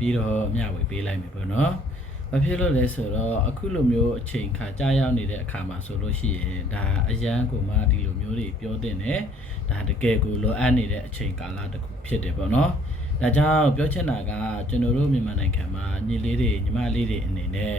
ပြီးတော့မျှဝေပေးလိုက်မယ်ပေါ့နော်။ဘာဖြစ်လို့လဲဆိုတော့အခုလိုမျိုးအချိန်ခါကြာရောက်နေတဲ့အခါမှာဆိုလို့ရှိရင်ဒါအရန်ကိုမှဒီလိုမျိုးတွေပြောတင်တယ်။ဒါတကယ်ကိုလိုအပ်နေတဲ့အချိန်ကာလတစ်ခုဖြစ်တယ်ပေါ့နော်။ဒါကြောင့်ပြောချင်တာကကျွန်တော်တို့မြန်မာနိုင်ငံမှာညီလေးတွေညီမလေးတွေအနေနဲ့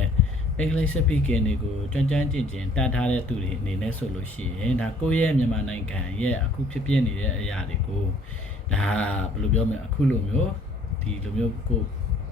အင်္ဂလိပ်စပီကင်တွေကိုကြမ်းကြမ်းကျင်ကျင်တတ်ထားတဲ့သူတွေအနေနဲ့ဆိုလို့ရှိရင်ဒါကိုယ့်ရဲ့မြန်မာနိုင်ငံရဲ့အခုဖြစ်ပြနေတဲ့အရာတွေကိုဒါဘယ်လိုပြောမလဲအခုလိုမျိုး ဒီလိုမျိုးကို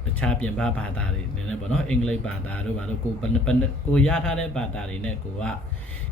တခြားပြင်ပဘာသာတွေနည်းနည်းပေါ့နော်အင်္ဂလိပ်ဘာသာတို့ဘာလို့ကိုဘယ်နှဘယ်နှကိုရထားတဲ့ဘာသာတွေနဲ့ကိုက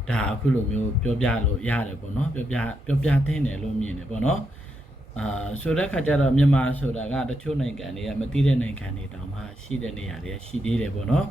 ဒါအခုလိုမျိုးပြောပြလို့ရတယ်ပေါ့နော်ပြောပြပြောပြသင့်တယ်လို့မြင်တယ်ပေါ့နော်အာဆိုတဲ့ခါကျတော့မြန်မာဆိုတာကတချို့နိုင်ငံတွေကမသိတဲ့နိုင်ငံတွေတောင်မှရှိတဲ့နေရာတွေရှိသေးတယ်ပေါ့နော်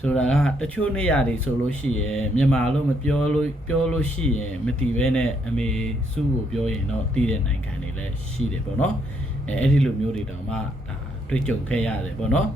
ဆိုတာကတချို့နေရာတွေဆိုလို့ရှိရင်မြန်မာလို့မပြောလို့ပြောလို့ရှိရင်မသိဘဲနဲ့အမေစုကိုပြောရင်တော့သိတဲ့နိုင်ငံတွေလည်းရှိတယ်ပေါ့နော် အဲအဲ့ဒီလိုမျိုးတွေတောင်မှဒါတွေ့ကြုံခဲ့ရတယ်ပေါ့နော်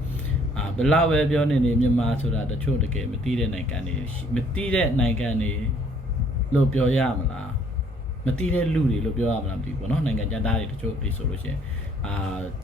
အာဘယ်လောက်ပဲပြောနေနေမြန်မာဆိုတာတချို့တကယ်မသိတဲ့နိုင်ငံတွေရှိမသိတဲ့နိုင်ငံတွေလို့ပြောရမလားမတိတဲ့လူတွေလို့ပြောရမလားမသိဘူးပေါ့နော်နိုင်ငံခြားသားတွေတချို့တွေဆိုလို့ရှိရင်အာ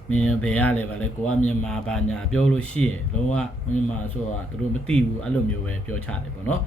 မင်းဘယ်ရလဲဗာလဲကိုကမြန်မာဘာညာပြောလို့ရှိရင်လုံးဝမြန်မာဆိုတာသူတို့မသိဘူးအဲ့လိုမျိုးပဲပြောချတယ်ပေါ့နော်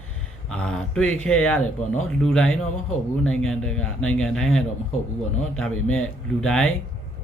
အာတွေ့ခဲ့ရတယ်ပေါ့နော်လူတိုင်းတော့မဟုတ်ဘူးနိုင်ငံတကာနိုင်ငံတိုင်းကတော့မဟုတ်ဘူးပေါ့နော်ဒါပေမဲ့လူတိုင်း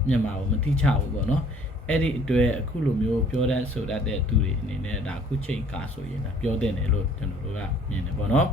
မြန်မာကိုမသိချဘူးပေါ့နော်အဲ့ဒီအတွက်အခုလိုမျိုးပြောတတ်ဆိုတတ်တဲ့သူတွေအနေနဲ့ဒါအခုချိန်ကာဆိုရင်ဒါပြောတဲ့တယ်လို့ကျွန်တော်တို့ကမြင်တယ်ပေါ့နော်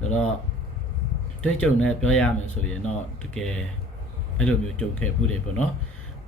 ဒါတော့တွေ့ကြုံနဲ့ပြောရမယ်ဆိုရင်တော့တကယ်အဲ့လိုမျိုးကြုံခဲ့ဘူးတယ်ပေါ့နော်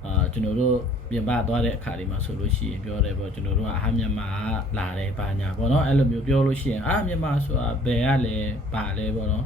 အာကျွန်တော်တို့ပြင်ပသွားတဲ့အခါတွေမှာဆိုလို့ရှိရင်ပြောတယ်ပေါ့ကျွန်တော်တို့ကအာမြန်မာကလာတယ်ပါညာပေါ့နော်အဲ့လိုမျိုးပြောလို့ရှိရင်အာမြန်မာဆိုတာဘယ်ကလဲပါလဲပေါ့နော်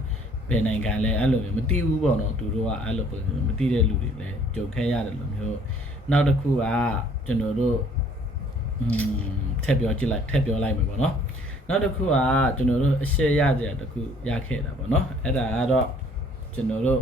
ဘယ်နိုင်ငံလဲအဲ့လိုမျိုးမသိဘူးပေါ့နော်သူတို့ကအဲ့လိုပုံစံမသိတဲ့လူတွေလည်းကြုံခဲရတယ်လို့မျိုးနောက်တစ်ခုကကျွန်တော်တို့อืมထက်ပြောကြည့်လိုက်ထက်ပြောလိုက်မယ်ပေါ့နော်နောက်တစ်ခုကကျွန်တော်တို့အရှက်ရစရာတစ်ခုရခဲ့တာပေါ့နော်အဲ့ဒါကတော့ကျွန်တော်တို့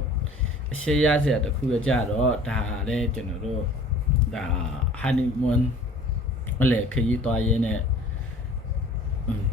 အရှက်ရစရာတစ်ခုကြတော့ဒါလည်းကျွန်တော်တို့ဒါ honeymoon လေခရီးသွားရင်းနဲ့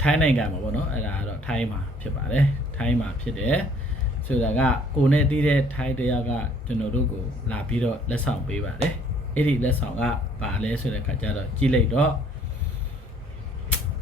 ထိုင်းနိုင်ငံမှာပေါ့နော်အဲ့ဒါကတော့ထိုင်းမှာဖြစ်ပါတယ်ထိုင်းမှာဖြစ်တယ်ဆိုတာကကိုနဲ့တီးတဲ့ထိုင်းတယောက်ကကျွန်တော်တို့ကိုလာပြီးတော့လက်ဆောင်ပေးပါတယ်အဲ့ဒီလက်ဆောင်ကပါလဲဆိုတဲ့ခါကျတော့ကြီးလိုက်တော့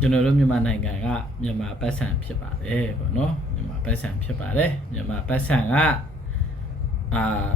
ကျွန်တော်တို့မြန်မာနိုင်ငံကမြန်မာပတ်စံဖြစ်ပါတယ်ပေါ့နော်မြန်မာပတ်စံဖြစ်ပါတယ်မြန်မာပတ်စံကအာ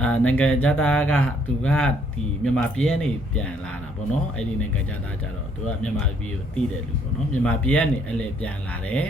အာနိုင်ငံခြားသားကသူကဒီမြန်မာပြည်ကနေပြန်လာတာပေါ့နော်အဲ့ဒီနိုင်ငံခြားသားကြတော့သူကမြန်မာပြည်ကိုတည်တယ်လူပေါ့နော်မြန်မာပြည်ကနေအလဲပြန်လာတယ်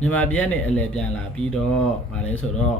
မြန်မာပြည်ကနေအလဲပြန်လာပြီးတော့ဗာလဲဆိုတော့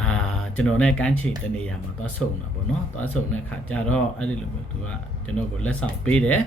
အာကျွန်တော်နဲ့ကန်းချီတနေရာမှာသွားဆုံတာပေါ့နော်သွားဆုံတဲ့ခါကျတော့အဲ့ဒီလိုမျိုးသူကကျွန်တော်ကိုလက်ဆောင်ပေးတယ်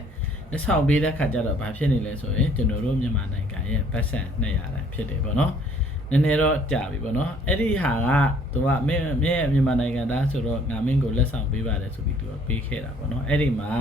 လက်ဆောင်ပေးတဲ့ခါကျတော့ဘာဖြစ်နေလဲဆိုရင်ကျွန်တော်တို့မြန်မာနိုင်ငံရဲ့ပတ်စံ200တန်ဖြစ်တယ်ပေါ့နော်န ည်းနည်းတော့ကြာပြီပေါ့နော်အဲ့ဒီဟာကသူကမင်းမင်းရဲ့မြန်မာနိုင်ငံသားဆိုတော့ငါမင်းကိုလက်ဆောင်ပေးပါတယ်ဆိုပြီးသူကပေးခဲ့တာပေါ့နော်အဲ့ဒီမှာ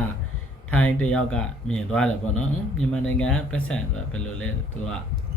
ထိုင်းတယောက်ကမြင်သွားတယ်ပေါ့နော်ဟင်မြန်မာနိုင်ငံကပတ်စံဆိုတာဘယ်လိုလဲသူက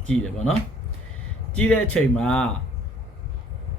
ကြည့်တယ်ပေါ့နော်ကြည့်တဲ့အချိန်မှာ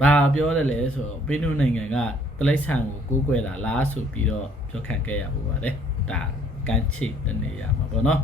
ဘာပြောတယ်လဲဆိုတော့ပြည်သူနိုင်ငံကတလိษံကိုကိုးကွယ်တာလားဆိုပြီးတော့ပြောခံခဲ့ရပူပါတယ်ဒါကန်းချိတနေရမှာပေါ့နော်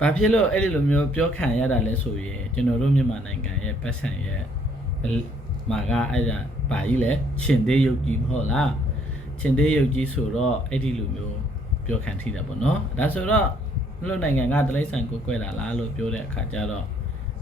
ဘာဖြစ်လို့အဲ့ဒီလိုမျိုးပြောခံရတာလဲဆိုရင်ကျွန်တော်တို့မြန်မာနိုင်ငံရဲ့ပတ်စံရဲ့မာကအဲ့ဒါဘာကြီးလဲရှင်သေးရုပ်ကြီးမဟုတ်လားရှင်သေးရုပ်ကြီးဆိုတော့အဲ့ဒီလိုမျိုးပြောခံထိတာပေါ့နော်ဒါဆိုတော့လူနိုင်ငံကတလိษံကိုကိုးကွယ်တာလားလို့ပြောတဲ့အခါကျတော့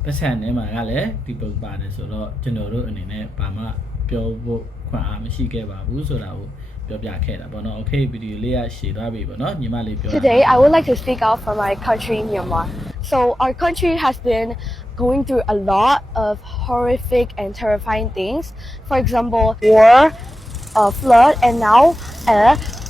ပတ်စံထဲမှာကလည်းဒီပုံပါတယ်ဆိုတော့ကျွန်တော်တို့အနေနဲ့ဘာမှပြောဖို့ခွင့်အားမရှိခဲ့ပါဘူးဆိုတာကို ပြောပြခဲ့တာပေါ့နော်။ Okay ဗီဒီယိုလေးရရှည်သွားပြီပေါ့နော်ညီမလေးပြောတာ Today, I would like to speak out for my country, Myanmar. So, our country has been going through a lot of horrific and terrifying things. For example, war, a flood, and now a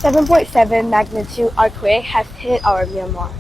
7.7 magnitude earthquake has hit our Myanmar.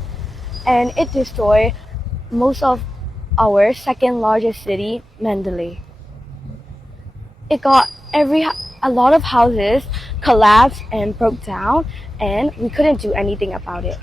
And it destroyed most of our second largest city, Mandalay. It got every a lot of houses collapsed and broke down, and we couldn't do anything about it.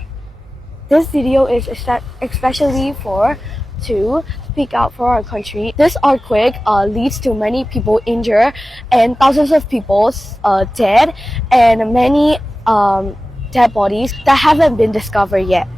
This video is espe- especially for to speak out for our country. This earthquake uh, leads to many people injured and thousands of people uh, dead, and many um, dead bodies that haven't been discovered yet.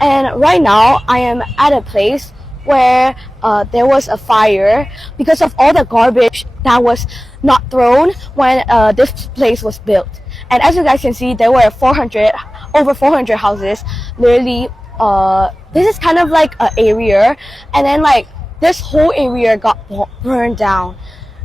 And right now, I am at a place where uh, there was a fire because of all the garbage that was not thrown when uh, this place was built. And as you guys can see, there were 400, over 400 houses. Literally, uh, this is kind of like an area, and then like this whole area got burned down.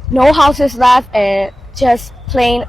No houses left, and just plain,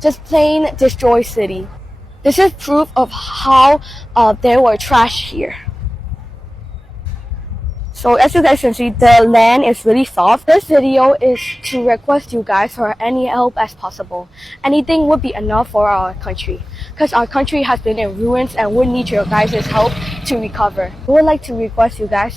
just plain destroyed city. This is proof of how uh, there were trash here. So as you guys can see, the land is really soft. This video is to request you guys for any help as possible. Anything would be enough for our country. Because our country has been in ruins and we need your guys' help to recover. We would like to request you guys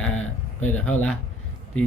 အဲဟုတ်တယ်ဟုတ်လားဒီ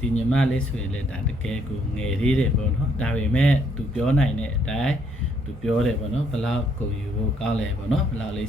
ဒီညီမလေးဆိုရင်လည်းဒါတကယ်ကိုငယ်သေးတယ်ပေါ့နော်ဒါပေမဲ့သူပြောနိုင်တဲ့အတိုင်းသူပြောတယ်ပေါ့နော်ဘယ်လောက်ကိုယူဖို့ကောင်းလဲပေါ့နော်ဘယ်လောက်လေး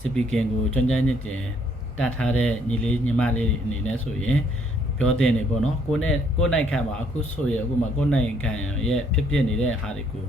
စားဖို့ကောင်းလဲဒါကြောင့်မို့လို့ပြောချင်တာကစပီကင်ကိုကြွန့်ကြမ်းညစ်တင်တတ်ထားတဲ့ညီလေးညီမလေးတွေအနေနဲ့ဆိုရင်ပြောတဲ့နေပေါ့နော်ကိုနဲ့ကိုနိုင်ခံပါအခုဆိုရအခုမှကိုနိုင်ခံရဲ့ဖြစ်ဖြစ်နေတဲ့ဟာတွေကို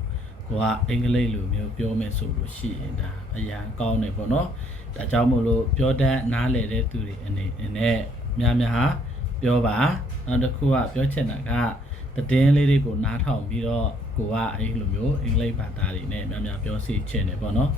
ကိုကအင်္ဂလိပ်လိုမျိုးပြောမယ်ဆိုလို့ရှိရင်ဒါအရာကောင်းတယ်ပေါ့နော်ဒါကြောင့်မို့လို့ပြောတတ်နားလည်တဲ့သူတွေအနေနဲ့များများဟာပြောပါနောက်တစ်ခုကပြောချင်တာကတည်င်းလေးတွေကိုနားထောင်ပြီးတော့ကိုကအဲ့လိုမျိုးအင်္ဂလိပ်ဘာသာတွေနဲ့များများပြောစီချင်တယ်ပေါ့နော်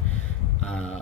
အာ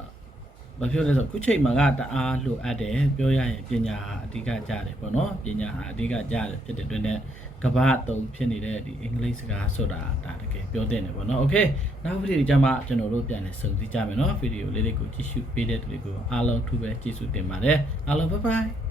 ဘာဖြစ်လဲဆိုတော့ခုချိန်မှာကတအားလိုအပ်တယ်ပြောရရင်ပညာဟာအဓိကကြတယ်ပေါ့နော်ပညာဟာအဓိကကြတယ်ဖြစ်တဲ့အတွက်နဲ့ကမ္ဘာအသုံးဖြစ်နေတဲ့ဒီအင်္ဂလိပ်စကားဆိုတာဒါတကယ်ပြောတဲ့နေပေါ့နော်โอเคနောက်ဗီဒီယိုကြမှာကျွန်တော်တို့ပြန်လည်စုံစည်းကြမယ်နော်ဗီဒီယိုလေးတွေကိုကြည့်ရှုပေးတဲ့သူတွေကိုအားလုံးထူပဲကျေးဇူးတင်ပါတယ်အားလုံးဘိုင်ဘိုင်